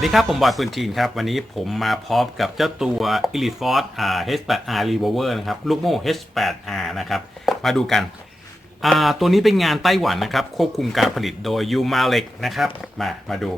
สวัสดีครับ ผมบอยปืนจีนครับ วันนี้ผมมาพร้อมกับเจ้าตัว Elite Force อ่า H8R Revolver นะครับ ลูกโม่ H8R นะครับ มาดูกันอ่าตัวนี้เป็นงานไต้หวันนะครับ ควบคุมการผลิตโดย u m a l e k นะครับ มามาดู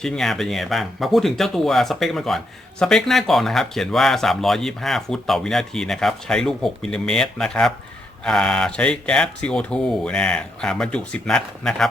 ชิ้นงานเป็นยังไงบ้าง มาพูดถึงเจ้าตัวสเปคมันก่อน สเปคหน้ากล่องนะครับ เขียนว่า 325 ฟุตต่อวินาทีนะครับ ใช้ลูก 6มิลลิเมตรนะครับ อ่า ใช้แก๊ส CO2 นะอ่าบรรจุ 10 นัดนะครับ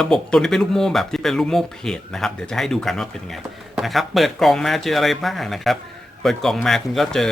ระบบตัวนี้เป็นลูกโม่แบบที่เป็นลูกโม่เพจนะครับเดี๋ยวจะให้ดูกันว่าเป็นยังไงนะครับ เปิดกล่องมาเจออะไรบ้างนะครับ เปิดกล่องมาคุณก็เจอ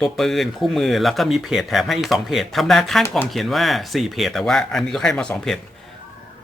ตัวปืนคู่มือแล้วก็มีเพจแถมให้อีก2เพจธรรมดาข้างกล่องเขียนว่า 4 เพจแต่ว่าอันนี้ก็ให้มา2เพจ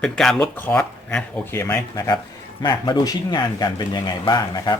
เป็นการลดคอสนะโอเคไหมนะครับมามาดูชิ้นงานกันเป็นยังไงบ้างนะครับ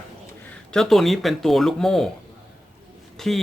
เจ้าตัวนี้เป็นตัวลูกโม่ที่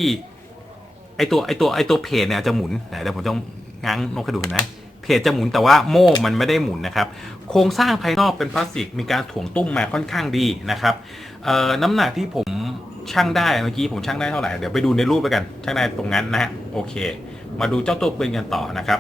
ไอตัวไอตัวไอตัวเพจเนี่ยจะหมุนเดี๋ยวผมต้องง้างนกกระดูกนไหม เพจจะหมุนแต่ว่าโม่มันไม่ได้หมุนนะครับ โครงสร้างภายนอกเป็นพลาสติกมีการถ่วงตุ้มมาค่อนข้างดีนะครับน้ำหนักที่ผมช่างได้เมื่อกี้ผมช่างได้เท่าไหร่ เดี๋ยวไปดูในรูปไปกัน ช่างได้ตรงนั้นนะฮะโอเค มาดูเจ้าตัวปืนกันต่อนะครับ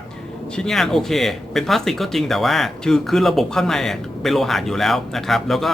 ชิ้นงานโอเค เป็นพลาสติกก็จริงแต่ว่าคือคือระบบข้างในเป็นโลหะอยู่แล้วนะครับ แล้วก็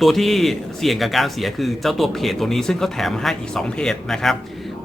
ตัวที่เสี่ยงกับการเสียคือเจ้าตัวเพจตัวนี้ซึ่งก็แถมให้อีก 2 เพจนะครับ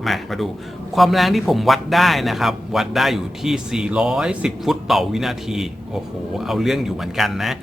มามาดูความแรงที่ผมวัดได้นะครับ วัดได้อยู่ที่ 410 ฟุตต่อวินาที โอ้โห เอาเรื่องอยู่เหมือนกันนะ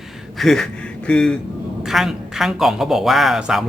คือคือข้างข้างกล่องเขาบอกว่า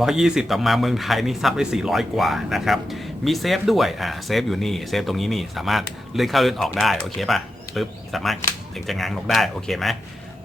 320 ต่อมาเมืองไทยนี่ซัดไป 400 กว่านะครับ มีเซฟด้วย อ่า เซฟอยู่นี่ เซฟตรงนี้นี่ สามารถเลื่อนเข้าเลื่อนออกได้ โอเคป่ะปึ๊บ สามารถถึงจะง้างออกได้ โอเคไหม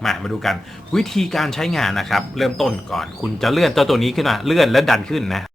มามาดูกันวิธีการใช้งานนะครับ เริ่มต้นก่อน คุณจะเลื่อนเจ้าตัวนี้ขึ้นมา เลื่อนและดันขึ้นนะ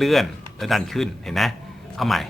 เลื่อนแล้วดันขึ้นเห็นไหมเอาใหม่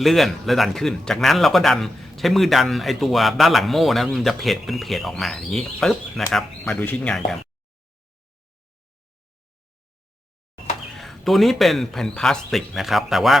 เลื่อนแล้วดันขึ้น จากนั้นเราก็ดันใช้มือดันไอตัวด้านหลังโม่นะมันจะเพจเป็นเพจออกมาอย่างนี้ปึ๊บนะครับ มาดูชิ้นงานกัน ตัวนี้เป็นแผ่นพลาสติกนะครับ แต่ว่า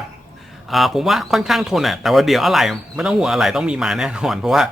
อ่าผมว่าค่อนข้างทนอะแต่ว่าเดี๋ยวอะไรไม่ต้องห่วงอะไรต้องมีมาแน่นอน เพราะว่า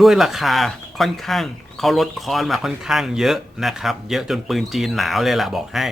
ด้วยราคาค่อนข้างเขาลดคอนมาค่อนข้างเยอะนะครับ เยอะจนปืนจีนหนาวเลยล่ะบอกให้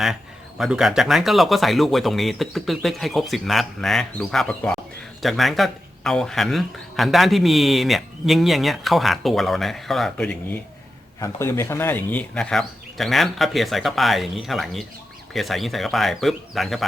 นะ มาดูกันจากนั้นก็เราก็ใส่ลูกไว้ตรงนี้ตึกตึกตึกตึกให้ครบสิบนัดนะ ดูภาพประกอบ จากนั้นก็เอาหันหันด้านที่มีเนี่ยเงี้ยงเงี้ยเงี้ยเข้าหาตัวเรานะ เข้าหาตัวอย่างนี้ หันปืนไปข้างหน้าอย่างนี้นะครับ จากนั้นเอาเพจใส่เข้าไปอย่างนี้ข้างหลังนี้ เพจใส่อย่างนี้ใส่เข้าไปปุ๊บดันเข้าไป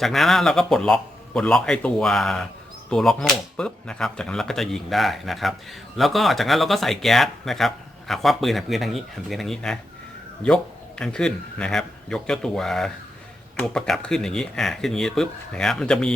จากนั้นเราก็ปลดล็อกปลดล็อกไอ้ตัวตัวล็อกโม่ปุ๊บนะครับ จากนั้นเราก็จะยิงได้นะครับ แล้วก็จากนั้นเราก็ใส่แก๊สนะครับอะคว้าปืนหันปืนทางนี้หันปืนทางนี้นะยก อันขึ้นนะครับ ยกเจ้าตัวตัวประกับขึ้นอย่างนี้ อ่าขึ้นอย่างนี้ปุ๊บนะครับมันจะมี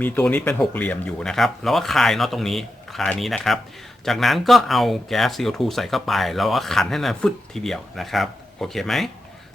มีตัวนี้เป็นหกเหลี่ยมอยู่นะครับแล้วก็คลายน็อตตรงนี้คลายนี้นะครับ จากนั้นก็เอาแก๊ส CO2 ใส่เข้าไป แล้วก็ขันให้มันฟึดทีเดียวนะครับ โอเคไหม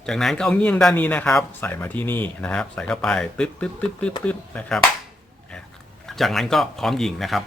จากนั้นก็เอาเงี้ยงด้านนี้นะครับ ใส่มาที่นี่นะครับ ใส่เข้าไปตึ๊ดตึ๊ดตึ๊ดตึ๊ดตึ๊ดนะครับ จากนั้นก็พร้อมยิงนะครับ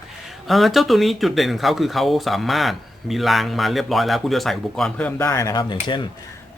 เออเจ้าตัวนี้จุดเด่นของเขาคือเขาสามารถมีรางมาเรียบร้อยแล้วคุณจะใส่อุปกรณ์เพิ่มได้นะครับ อย่างเช่น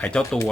ไอ้เจ้าตัว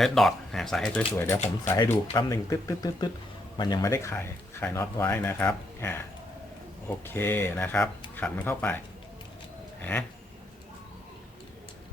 red dot นะใส่ให้สวยๆ เดี๋ยวผมใส่ให้ดูแป๊บหนึ่งตึ๊ดตึ๊ดตึ๊ดตึ๊ดมันยังไม่ได้ขายขายน็อตไว้นะครับอ่าโอเคนะครับ ขันมันเข้าไปฮะ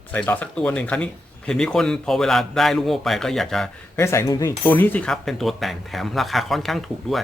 ใส่ดอทสักตัวหนึ่งคราวนี้เห็นมีคนพอเวลาได้ลูกโม่ไปก็อยากจะให้ใส่นู่นนี่ตัวนี้สิครับ เป็นตัวแต่งแถมราคาค่อนข้างถูกด้วย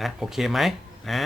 นะโอเคไหมนะ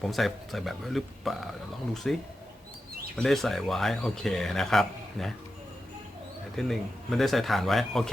ผมใส่ใส่แบบไว้หรือเปล่าเดี๋ยวลองดูซิไม่ได้ใส่ไว้โอเคนะครับนะ ที่หนึ่งมันได้ใส่ฐานไว้โอเค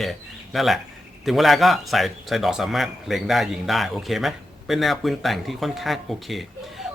นั่นแหละ ถึงเวลาก็ใส่ใส่ดอกสามารถเล็งได้ยิงได้โอเคไหมเป็นแนวปืนแต่งที่ค่อนข้างโอเค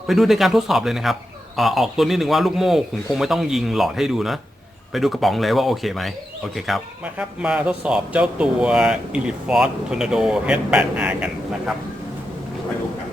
ไปดูในการทดสอบเลยนะครับอออกตัวนิดหนึ่งว่าลูกโม่ผมคงไม่ต้องยิงหลอดให้ดูนะ ไปดูกระป๋องเลยว่าโอเคไหมโอเคครับ มาครับมาทดสอบเจ้าตัว Elite Force Tornado H8R กันนะครับไปดูกัน โ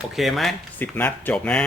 โอเคไหมสิบนัดจบนะ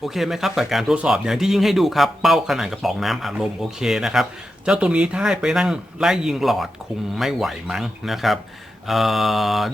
โอเคไหมครับกับการทดสอบอย่างที่ยิงให้ดูครับ เป้าขนาดกระป๋องน้ำอัดลมโอเคนะครับ เจ้าตัวนี้ถ้าให้ไปนั่งไล่ยิงหลอดคงไม่ไหวมั้งนะครับ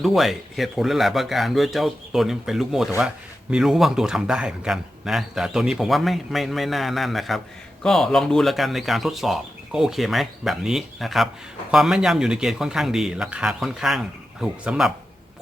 ด้วยเหตุผลหลายๆประการด้วยเจ้าตัวนี้เป็นลูกโม่แต่ว่ามีรู้บางตัวทำได้เหมือนกันนะแต่ตัวนี้ผมว่าไม่ไม่ไม่น่านั่นนะครับ ก็ลองดูแล้วกันในการทดสอบก็โอเคไหมแบบนี้นะครับ ความแม่นยำอยู่ในเกณฑ์ค่อนข้างดี ราคาค่อนข้างถูกสำหรับ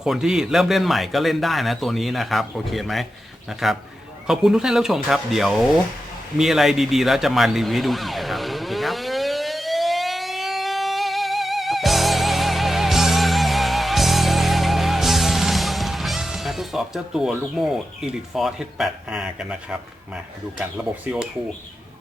คนที่เริ่มเล่นใหม่ก็เล่นได้นะตัวนี้นะครับโอเคไหมนะครับขอบคุณทุกท่านรับชมครับ เดี๋ยวมีอะไรดีๆ แล้วจะมารีวิวดูอีกนะครับโอเคครับมาทดสอบเจ้าตัวลูกโม่ Elite Force H8R กันนะครับ มาดูกันระบบ CO2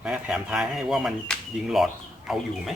นะแถมท้ายให้ว่ามันยิงหลอดเอาอยู่ไหม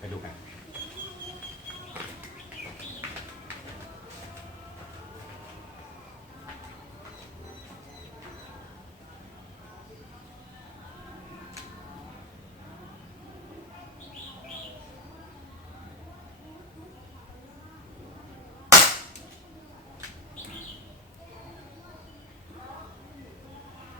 ไปดูกัน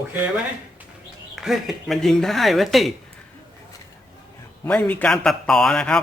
โอเคไหมเฮ้ยมันยิงได้เว้ยไม่มีการตัดต่อนะครับ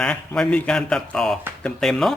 นะ ไม่มีการตัดต่อเต็มๆเนาะ